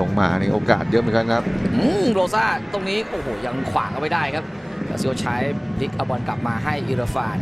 ลงมาในโอกาสเยอะเหมือนกันครับอืมโรซ่าตรงนี้โอ้โหยังขวางเอาไว้ได้ครับกาซิโอใช้พลิกเอาบอลกลับมาให้อิราฟาน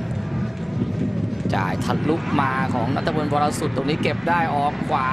จ่ายทะลุมาของนัทพลวรสุดตรงนี้เก็บได้ออกขวา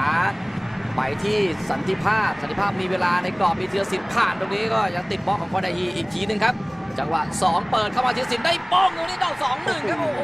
ไปที่สันติภาพสันติภาพมีเวลาในกรอบมีเทียสิทธิ์ผ่านตรงนี้ก็ยังติดบล็อกของคอดาฮีอีกทีหนึ่งครับ จังหวะ 2 เปิดเข้ามาเทียสินได้ป้องตรงนี้ดอก2 1ครับโอ้โห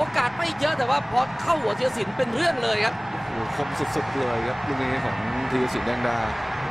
โอกาสไม่เยอะแต่ว่าพอเข้าหัวเทียสินเป็นเรื่องเลยครับโอ้โหคมสุดๆเลยครับลูกนี้ของธีรศิลป์แดงดา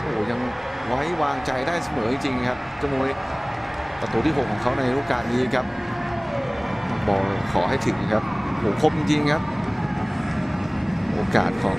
โอ้โหยังไว้วางใจได้เสมอจริงๆครับจมุยประตูที่6ของเขาในฤดูกาลนี้ครับบอลขอให้ถึงครับโอ้โหคมจริงครับ โอกาสของ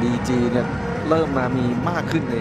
BG เนี่ยเริ่มมามีมากขึ้นใน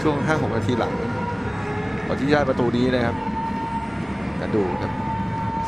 ช่วง 5-6 นาทีหลังก่อนที่ได้ประตูนี้นะครับกระดูครับ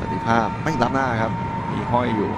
สันติภาพไม่รับหน้าครับ ห้อยอยู่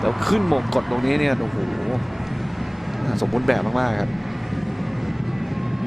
แล้วขึ้นมงกดตรงนี้เนี่ยโอ้โหสมบูรณ์แบบมากๆครับ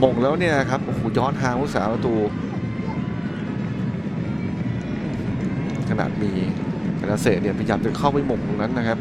มงแล้วเนี่ยครับโอ้โหย้อนทางผู้สาประตู ขนาดมีกระเสษเนี่ยพยายามจะเข้าไปมงตรงนั้นนะครับ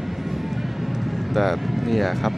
แต่เนี่ยครับ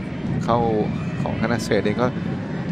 เข้าของคณะเศษเองก็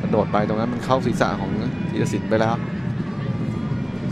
กระโดดไปตรงนั้นมันเข้าศีรษะของธีรศิลป์ไปแล้ว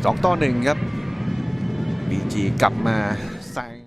สองต่อหนึ่งครับ BG กลับมาแซง